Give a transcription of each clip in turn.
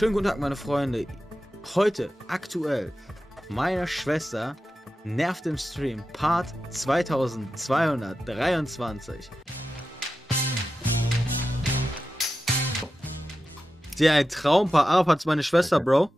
Schönen guten Tag, meine Freunde. Heute, aktuell, meine Schwester nervt im Stream, Part 2223. Sie ein Traumpaar. Arafat ist meine Schwester, Bro.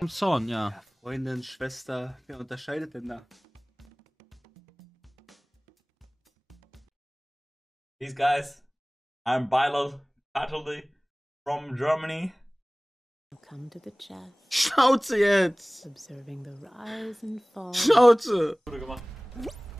Im Zorn, ja. Freundin, Schwester, wer unterscheidet denn da? These guys, I'm Bilal Cataldi from Germany. Come to the chest, Schnauze jetzt! observing the rise and fall. Schnauze! Gemacht.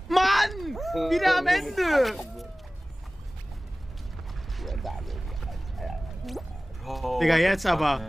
Mann! Wieder am Ende! Bro. Digga, jetzt aber.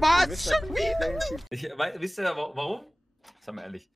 Was? Schon wieder? Ich, wei- wisst ihr wa- warum? Sag mal ehrlich.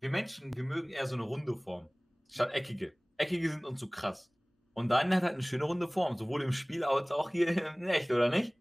Wir Menschen, wir mögen eher so eine runde Form. Statt eckige. Eckige sind uns zu krass. Und dann hat halt eine schöne runde Form. Sowohl im Spiel als auch hier in echt, oder nicht?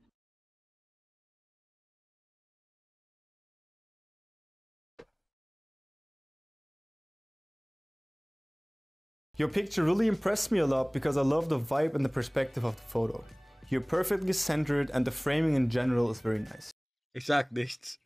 Your picture really impressed me a lot because I love the vibe and the perspective of the photo. You're perfectly centered and the framing in general is very nice. Ich sag nichts.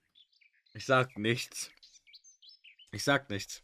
Ich sag nichts. Ich sag nichts.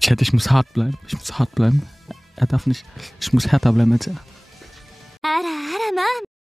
Chat, ich muss hart bleiben. Ich muss hart bleiben. Er darf nicht. Ich muss härter bleiben als er.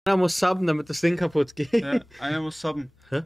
Einer muss subben, damit das Ding kaputt geht. Ja, einer muss subben. Hä?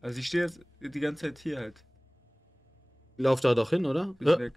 Also ich stehe jetzt die ganze Zeit hier halt. Lauf da doch hin, oder? Bin Ja. weg.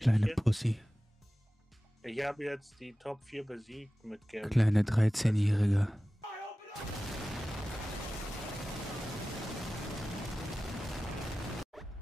Kleine Pussy. Ich habe jetzt die Top 4 besiegt mit Geld. Kleine 13-Jährige.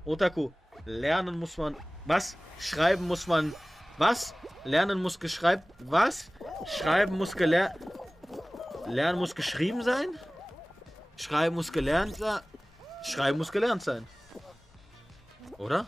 Otaku, lernen muss man. Was? Schreiben muss man. Was? Lernen muss geschreibt. Was? Schreiben muss gelernt. Lernen muss geschrieben sein? Schreiben muss gelernt sein? Schreiben muss gelernt sein. Oder?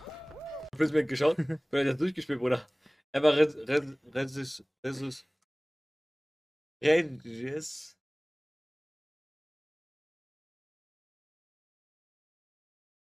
Mir geschaut? Wer hat das durchgespielt, Bruder? Einfach Res. Res. Resis. Resis. Regis.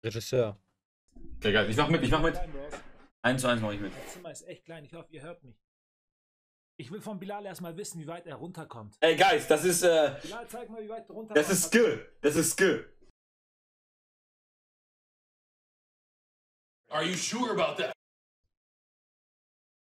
Regisseur. Digga, ich mach mit, ich mach mit. 1 zu 1 mach ich mit. Das Zimmer ist echt klein, ich hoffe, ihr hört mich. Ich will von Bilal erstmal wissen, wie weit er runterkommt. Ey, Guys, das ist, äh, Bilal, zeig mal, wie weit du runterkommst. das ist Skill. Das ist Skill. Are you sure about that?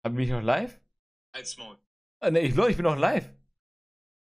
Hab ich noch live? Ah, ne, ich glaube, ich bin noch live.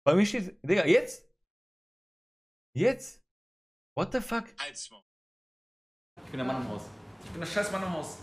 Bei mir steht, Digga, jetzt? Jetzt? What the fuck? Ich bin der Mann im Haus. Ich bin der scheiß Mann im Haus.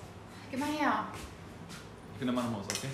Geh mal her. Ich bin der Mann im Haus, okay?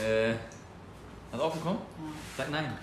Äh, hast du aufgekommen? Sag nein.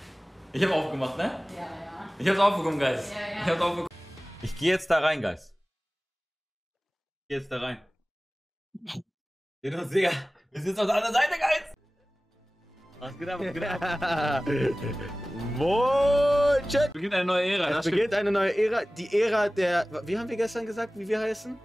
Ich hab aufgemacht, ne? Ja, ja. Ich hab's aufgekommen, Guys. Ja, ja. Ich hab's aufgekommen. Ich gehe jetzt da rein, Guys. Ich geh jetzt da rein. Seht uns, Digga. Wir sind jetzt auf der anderen Seite, Guys. Was geht ab? Was geht ab? Moin, Chat. Beginnt eine neue Ära. Es beginnt eine neue Ära, die Ära der, wie haben wir gestern gesagt, wie wir heißen?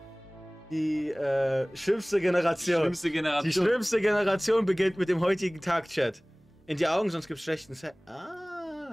Die äh, schlimmste Generation. Schlimmste Die Generation. schlimmste Generation beginnt mit dem heutigen Tag, Chat. In die Augen, sonst gibt's schlechten Sex. Ah,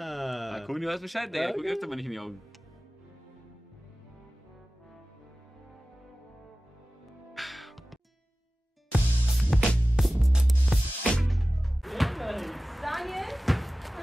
Ah. guck, du weißt Bescheid, Digga. Guck Okay. öfter mal nicht in die Augen.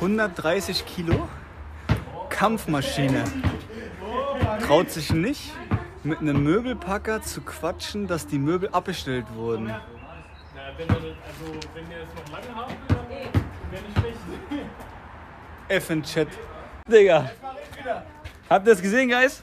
130 Kilo, Kampfmaschine. Traut sich nicht, mit einem Möbelpacker zu quatschen, dass die Möbel abbestellt wurden. Na, wenn wir, also, wenn wir es noch lange haben, dann wäre nicht schlecht. F in Chat. Digga. Habt ihr das gesehen, Guys?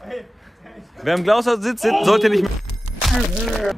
Wer im Glaushaus sitzt- sollte nicht mehr.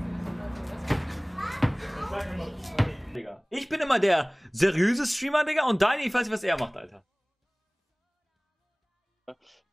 Digga. Ich bin immer der seriöse Streamer, Digga, und Dani, ich weiß nicht, was er macht, Alter.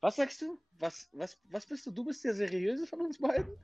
Was sagst du? Was, was, was bist du? Du bist der seriöse von uns beiden?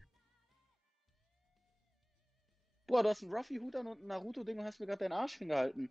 Boah, du hast einen Ruffy-Hut an und ein Naruto-Ding und hast mir gerade deinen Arsch hingehalten.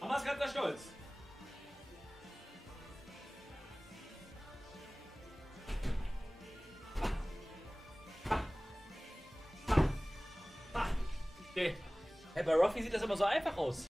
Mama's ganz stolz. Hey, bei Ruffy sieht das immer so einfach aus.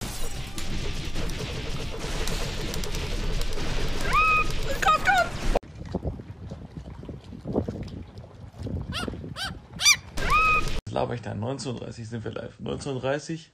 Was laber ich da? 19.30 sind wir live. 19.30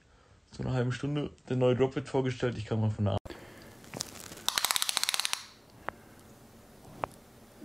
so eine halbe Stunde. Der neue Drop wird vorgestellt. Ich kann mal von der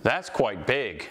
That's quite big.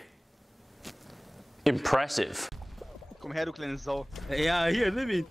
Impressive. Komm her, du kleine Sau. Ja, hier, nimm ihn.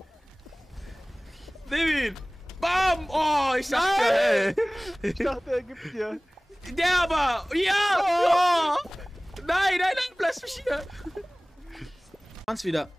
Nimm ihn. Bam! Oh, ich dachte, ey. Ich dachte, er gibt dir. Der aber! Ja! Oh. Nein, nein, nein, bleib mich hier! Schwanz wieder.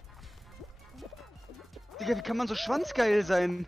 Digga, wie kann man so schwanzgeil sein?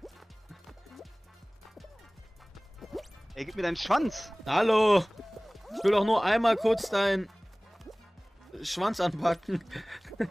Ey, gib mir deinen Schwanz. Hallo! Ich will doch nur einmal kurz deinen Schwanz anpacken.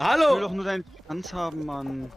Ich will Hallo! doch nur deinen Schwanz haben, Mann.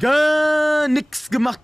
Gar nix gemacht.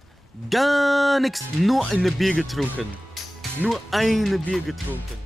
Gar nix. Nur eine Bier getrunken. Nur eine Bier getrunken.